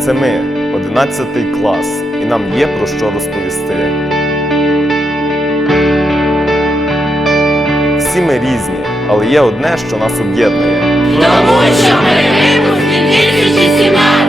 Це ми, 11 клас, і нам є про що розповісти. Всі ми різні, але є одне, що нас об'єднує. Тому що ми випуск 2017.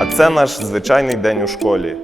А це наш звичайний день у школі.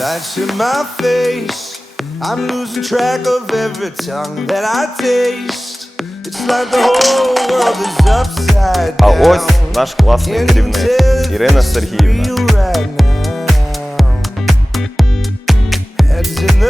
Lights in my face. I'm losing track of every tongue that I taste. It's like the whole world is upside А down. ось наш класний керівник Ірина Сергіївна.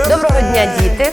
Доброго дня, діти!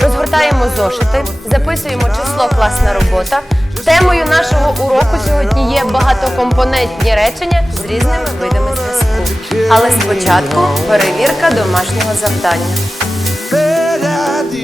Розгортаємо зошити, записуємо число класна робота. Темою нашого уроку сьогодні є багатокомпонентні речення з різними видами зв'язку. Але спочатку перевірка домашнього завдання.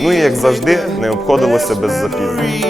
Ну і як завжди, не обходилося без запізнень.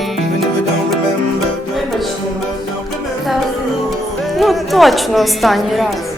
Ну точно останній раз.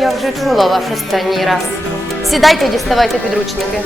Я вже чула ваш останній раз. Сідайте, діставайте підручники.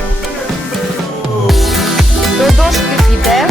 До дошки піде.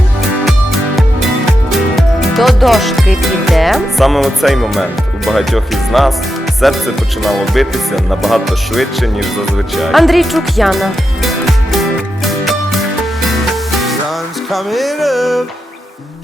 До дошки піде. Саме у цей момент у багатьох із нас серце починало битися набагато швидше, ніж зазвичай. Андрійчук Яна.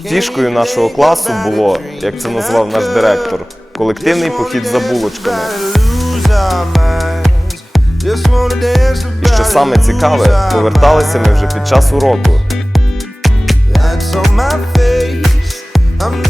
Фішкою нашого класу було, як це назвав наш директор, колективний похід за булочками. І що саме цікаве, поверталися ми вже під час уроку.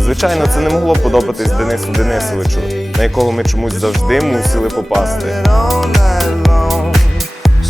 Звичайно, це не могло подобатись Денису Денисовичу, на якого ми чомусь завжди мусили попасти.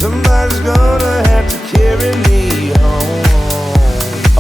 Somebody's gonna have to carry me home.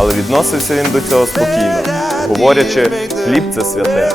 Але відносився він до цього спокійно, говорячи, хліб це святе.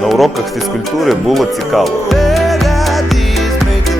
На уроках фізкультури було цікаво.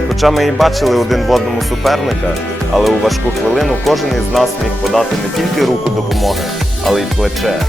Хоча ми і бачили один в одному суперника, але у важку хвилину кожен із нас міг подати не тільки руку допомоги, але й плече.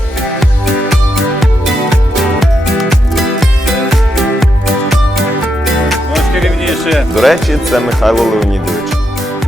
До речі, це Михайло Леонідович.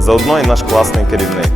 Заодно і наш класний керівник.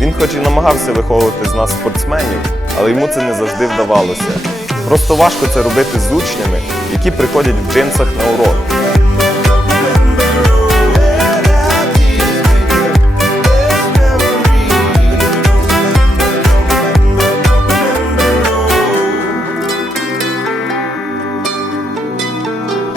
Він хоч і намагався виховувати з нас спортсменів, але йому це не завжди вдавалося. Просто важко це робити з учнями, які приходять в джинсах на урок.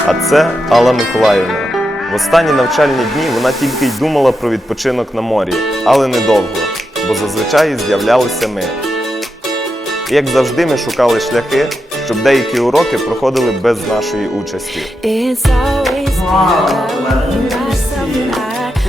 А це Алла Миколаївна. В останні навчальні дні вона тільки й думала про відпочинок на морі, але недовго, бо зазвичай з'являлися ми. І як завжди, ми шукали шляхи, щоб деякі уроки проходили без нашої участі.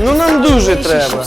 Ну нам дуже треба.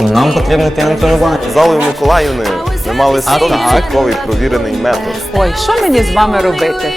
Нам потрібно йти на тренування. З Аллою Миколаївною ми мали 100% провірений метод. Ой, що мені з вами робити?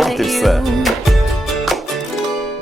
От і все.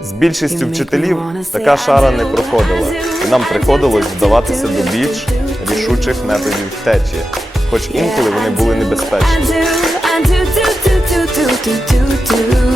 З більшістю вчителів така шара не проходила, і нам приходилось вдаватися до більш рішучих методів втечі, хоч інколи вони були небезпечні.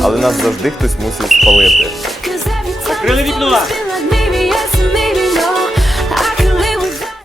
Але нас завжди хтось мусив спалити. Закрили вікно.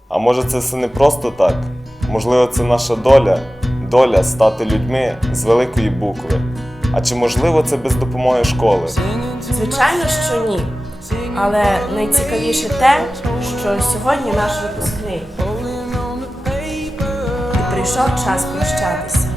А може це все не просто так? Можливо, це наша доля, доля стати людьми з великої букви. А чи можливо це без допомоги школи? Звичайно, що ні. Але найцікавіше те, що сьогодні наш випускний. І прийшов час прощатися.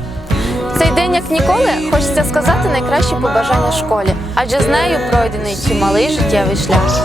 Цей день, як ніколи, хочеться сказати найкращі побажання школі, адже з нею пройдений чималий життєвий шлях.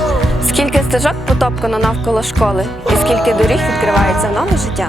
Скільки стежок потопкано навколо школи, і скільки доріг відкривається в нове життя.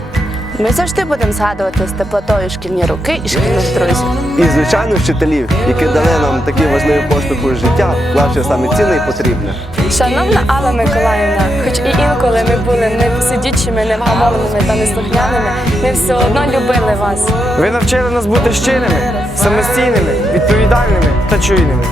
Ми завжди будемо згадувати з теплотою шкільні роки і шкільних друзів. І звичайно вчителів, які дали нам такі важливі поштовхи життя, вклавши саме цінне і потрібне. Шановна Алла Миколаївна, хоч і інколи ми були непосидючими, невгамовними та неслухняними, ми все одно любили вас. Ви навчили нас бути щирими, самостійними, відповідальними та чуйними.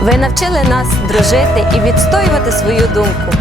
Ви навчили нас дружити і відстоювати свою думку.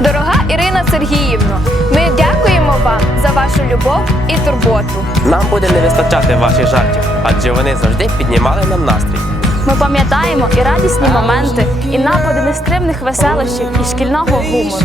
Дорога Ірина Сергіївно, ми дякуємо вам за вашу любов і турботу. Нам буде не вистачати ваших жартів, адже вони завжди піднімали нам настрій. Ми пам'ятаємо і радісні моменти, і напади нестримних веселощів, і шкільного гумору.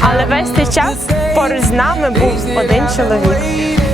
Але весь цей час поруч з нами був один чоловік.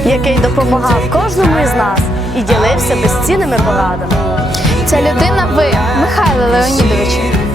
який допомагав кожному із нас і ділився безцінними порадами. Ця людина ви, Михайло Леонідовичу.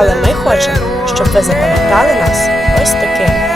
Але ми хочемо, щоб ви запам'ятали нас ось таким.